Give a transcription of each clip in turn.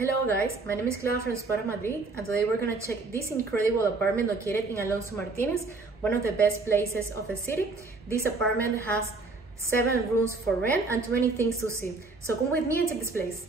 Hello guys, my name is Clara from Spotahome Madrid and today we're gonna check this incredible apartment located in Alonso Martinez, one of the best places of the city. This apartment has seven rooms for rent and 20 things to see. So come with me and check this place.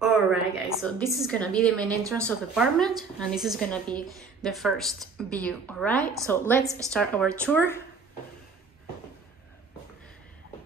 Alright guys, so this is gonna be the main entrance of the apartment and this is gonna be the first view, alright? So let's start our tour.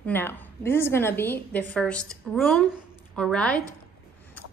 Now, this is gonna be the first room, alright?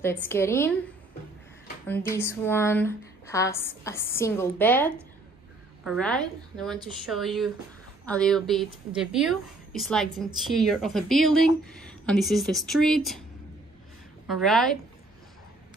Let's get in. And this one has a single bed. All right i want to show you a little bit the view. It's like the interior of a building and this is the street. All right.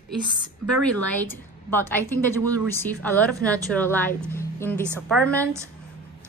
It's very light but i think that you will receive a lot of natural light in this apartment.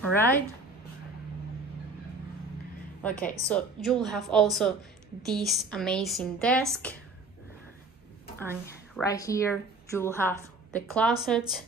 All right. Okay so you'll have also this amazing desk and right here you will have the closet.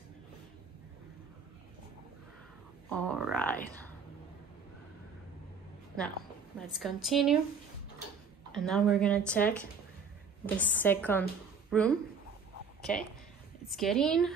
All right. Now let's continue. And now we're gonna check the second room. Okay let's get in.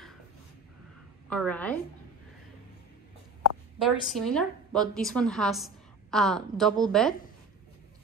All right. Very similar but this one has a double bed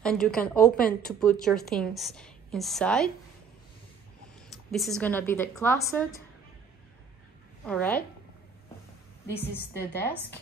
and you can open to put your things inside this is gonna be the closet. All right this is the desk.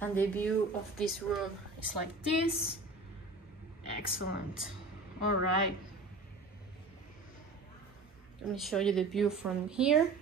And the view of this room is like this. Excellent. All right let me show you the view from here.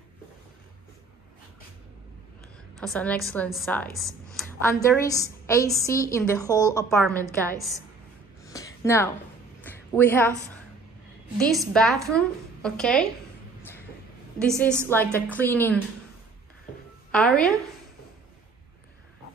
Has an excellent size. And there is AC in the whole apartment guys. Now we have this bathroom okay? This is like the cleaning area.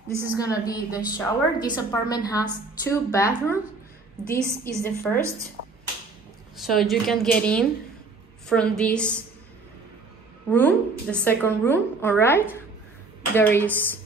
This is gonna be the shower. This apartment has two bathrooms. This is the first. So you can get in from this room the second room all right? There is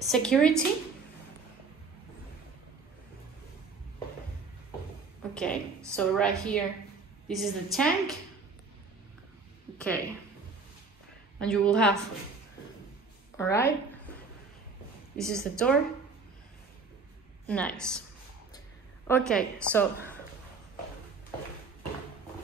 security. Okay so right here this is the tank. Okay. And you will have all right. This is the door. Nice. Okay so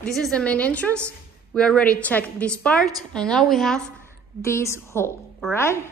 this is the main entrance. We already checked this part and now we have this hole all right?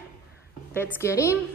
Let's get in.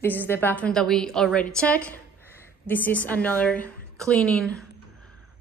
This is the bathroom that we already checked this is another cleaning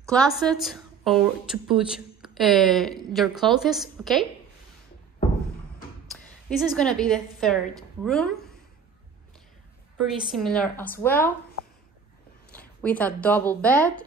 closet or to put uh, your clothes, okay? This is gonna be the third room. Pretty similar as well. With a double bed,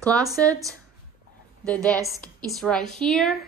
closet, the desk is right here.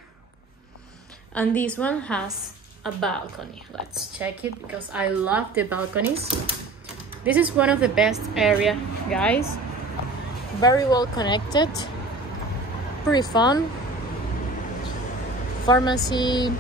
And this one has a balcony. Let's check it because I love the balconies. This is one of the best area, guys. Very well connected. Pretty fun. Pharmacy,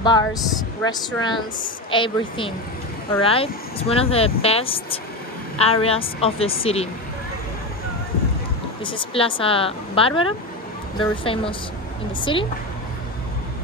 bars, restaurants, everything. Alright? It's one of the best areas of the city. This is Plaza Barbara, very famous in the city.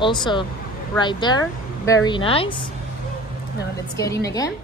Also, right there, very nice. Now let's get in again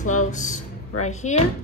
close right here.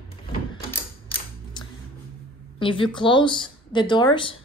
If you close the doors,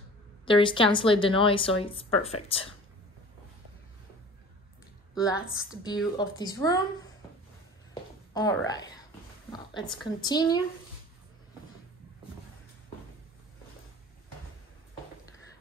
there is cancel the noise, so it's perfect. Last view of this room. All right, now let's continue.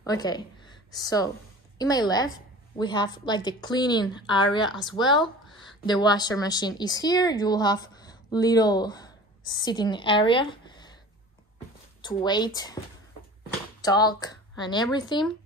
Okay, so in my left, we have like the cleaning area as well. The washer machine is here. You will have little sitting area to wait, talk, and everything.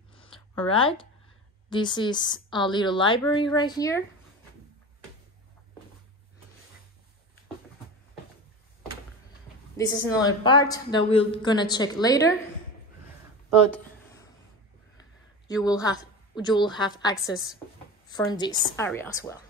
All right. This is a little library right here. This is another part that we're gonna check later, but you will have you will have access from this area as well.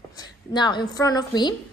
Now in front of me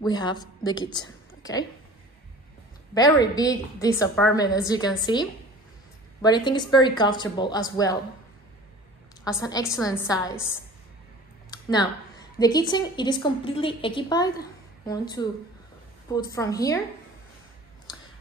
we have the kitchen, okay? Very big, this apartment, as you can see, but I think it's very comfortable as well, has an excellent size. Now, the kitchen, it is completely equipped. I want to put from here.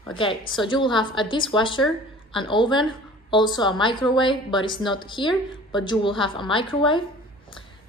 Okay, so you will have a dishwasher, an oven, also a microwave, but it's not here, but you will have a microwave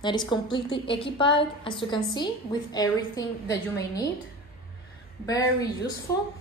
that is completely equipped, as you can see, with everything that you may need. Very useful.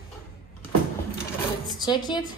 Let's check it.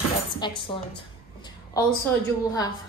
That's excellent. Also, you will have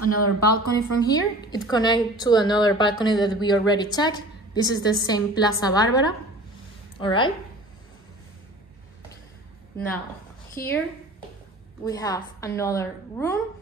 another balcony from here. It connects to another balcony that we already checked. This is the same Plaza Barbara. All right. Now, here we have another room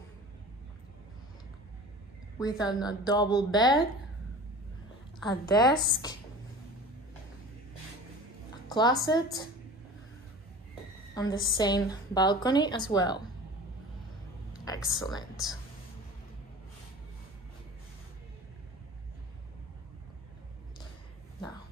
with a double bed, a desk, a closet, on the same balcony as well. Excellent. Now,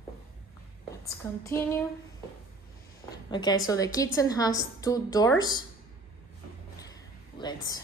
let's continue. Okay, so the kitchen has two doors. Let's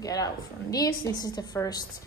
get out from this. This is the first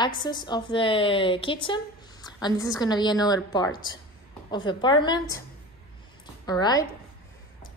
access of the kitchen and this is gonna be another part of the apartment. All right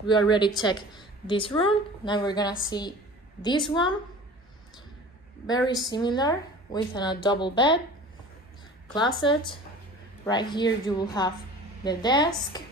we already checked this room. Now we're gonna see this one. Very similar with a double bed closet. Right here you will have the desk.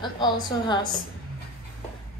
And also has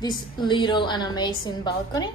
this little and amazing balcony.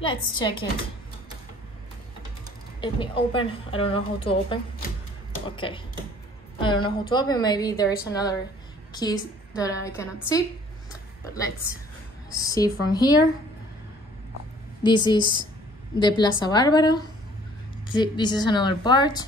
Let's check it let me open i don't know how to open. Okay. I don't know how to open. Maybe there is another key that i cannot see. But let's see from here. This is the plaza barbara this is another part.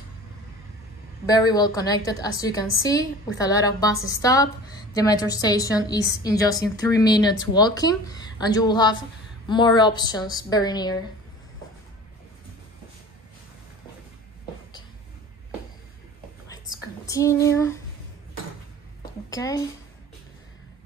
Very well connected as you can see with a lot of bus stop. The metro station is in just in three minutes walking and you will have more options very near let's continue. Okay.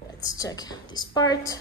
Let's check this part.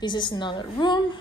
This is another room.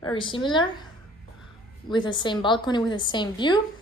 Very similar. With the same balcony with the same view.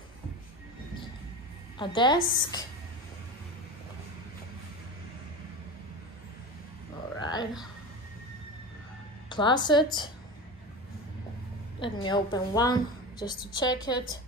A desk. All right closet. Let me open one just to check it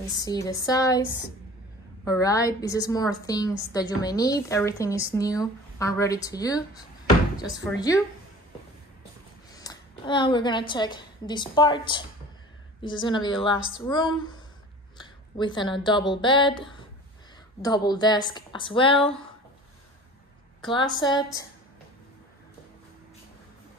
and see the size. All right this is more things that you may need. Everything is new and ready to use just for you. Now we're gonna check this part. This is gonna be the last room with an, a double bed, double desk as well, closet,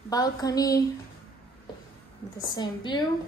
balcony the same view.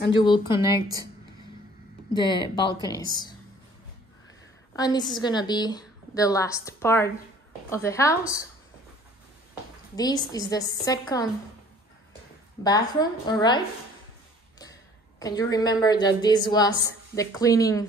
And you will connect the balconies. And this is gonna be the last part of the house. This is the second bathroom, all right? Can you remember that this was the cleaning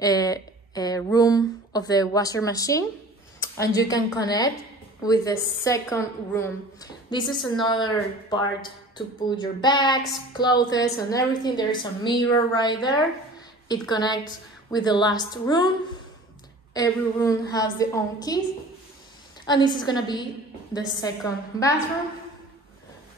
uh, uh, room of the washer machine? And you can connect with the second room. This is another part to put your bags, clothes, and everything. There's a mirror right there. It connects with the last room. Every room has their own key. And this is gonna be the second bathroom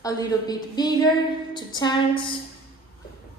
a little bit bigger, two tanks,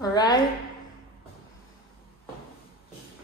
all right?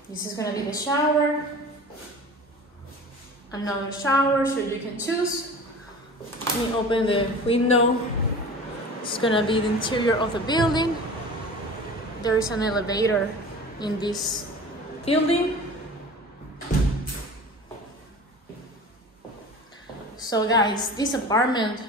This is gonna be the shower, another shower, so you can choose. Let me open the window. It's gonna be the interior of the building. There is an elevator in this building. So guys, this apartment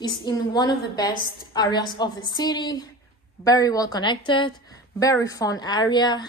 is in one of the best areas of the city, very well connected, very fun area.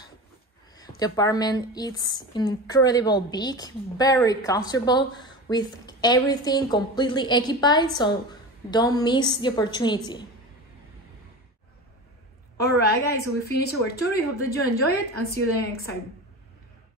The apartment is incredible big, very comfortable with everything completely occupied, so don't miss the opportunity. Alright guys, so we finished our tour. I hope that you enjoy it and see you the next time.